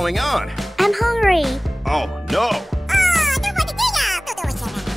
going on? I'm hungry. Oh no.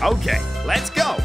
Okay, let's go.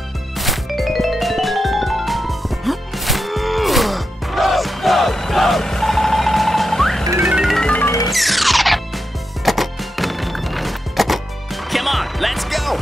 Come on, let's go.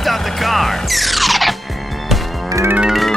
Stop the car.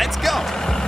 Let's go.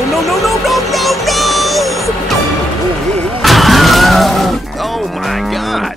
No, no, no, no, no, no, no! Oh my god.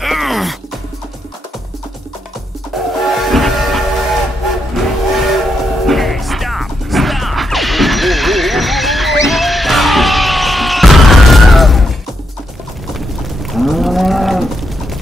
Ah. Hey, stop! Stop!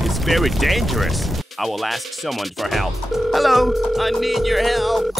It's very dangerous. I will ask someone for help. Hello, I need your help.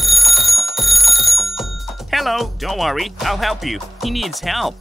Hello, don't worry, I'll help you. He needs help.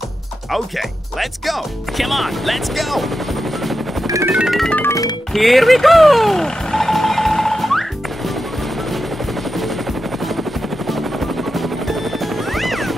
Okay, let's go. Come on, let's go. Here we go!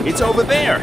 It's over there.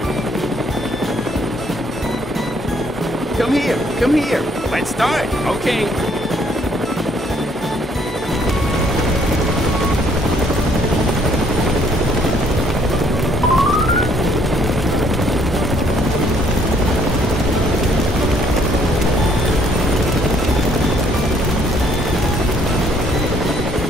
Come here, come here. Let's start. Okay.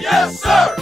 Yes, sir!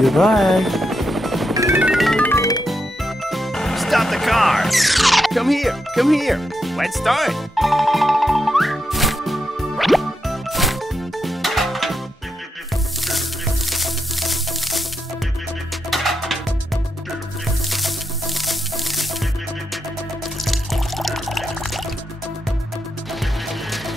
Goodbye. Goodbye. Stop the car. Come here. Come here. Let's start.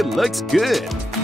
It looks good.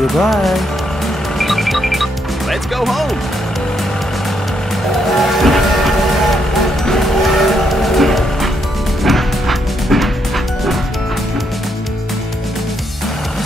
Goodbye. Let's go home.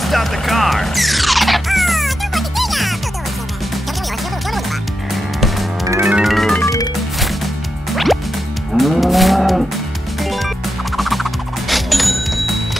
Stop the car!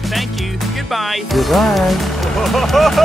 Thank you. Goodbye. Goodbye.